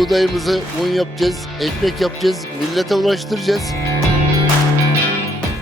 buğdayımızı un yapacağız, ekmek yapacağız, millete ulaştıracağız.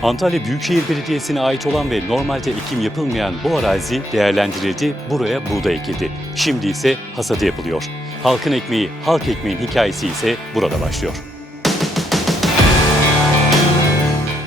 Antalya Büyükşehir Belediyesi'ne ait olan ve normalde ekim yapılmayan bu arazi değerlendirildi, buraya buğday ekildi. Şimdi ise hasadı yapılıyor. Halkın ekmeği, halk ekmeğin hikayesi ise burada başlıyor.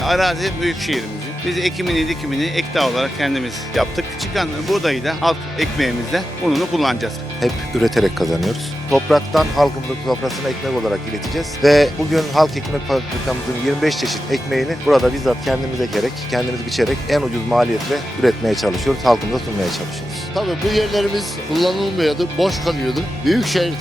Arazi büyük şehrimizin. Biz ekimini dikimini ekta olarak kendimiz yaptık. Çıkan buğdayı da halk ekmeğimizde ununu kullanacağız. hep üreterek kazanıyoruz. Topraktan halkımızın sofrasına ekmek olarak ileteceğiz ve bugün halk ekmek fabrikamızın 25 çeşit ekmeğini burada bizzat kendimiz ekerek, kendimiz biçerek en ucuz maliyetle üretmeye çalışıyoruz, halkımıza sunmaya çalışıyoruz. Tabii bu yerlerimiz kullanılmıyordu, boş kalıyordu. Büyükşehir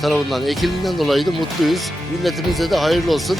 tarafından ekilinden dolayı da mutluyuz. Milletimize de hayırlı olsun.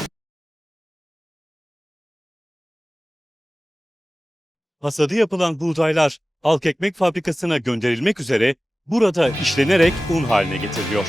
Hasadı yapılan buğdaylar halk ekmek fabrikasına gönderilmek üzere burada işlenerek un haline getiriliyor.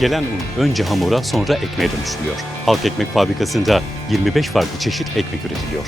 Gelen un önce hamura sonra ekmeğe dönüştürülüyor. Halk ekmek fabrikasında 25 farklı çeşit ekmek üretiliyor.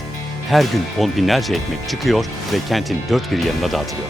Her gün on binlerce ekmek çıkıyor ve kentin dört bir yanına dağıtılıyor.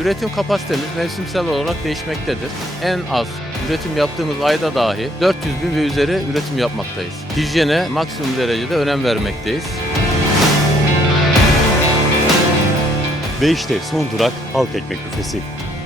Üretim kapasitemiz mevsimsel olarak değişmektedir. En az üretim yaptığımız ayda dahi 400 bin ve üzeri üretim yapmaktayız. Hijyene maksimum derecede önem vermekteyiz. Ve işte son durak halk ekmek büfesi.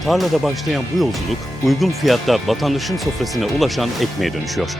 Tarlada başlayan bu yolculuk uygun fiyatta vatandaşın sofrasına ulaşan ekmeğe dönüşüyor.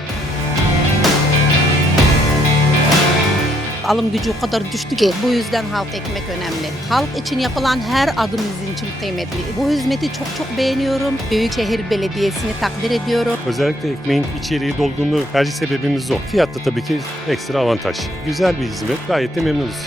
Alım gücü o kadar düştü ki bu yüzden halk ekmek önemli. Halk için yapılan her adım bizim için kıymetli. Bu hizmeti çok çok beğeniyorum. Büyükşehir Belediyesi'ni takdir ediyorum. Özellikle ekmeğin içeriği dolgunluğu tercih sebebimiz o. Fiyat da tabii ki ekstra avantaj. Güzel bir hizmet. Gayet de memnunuz.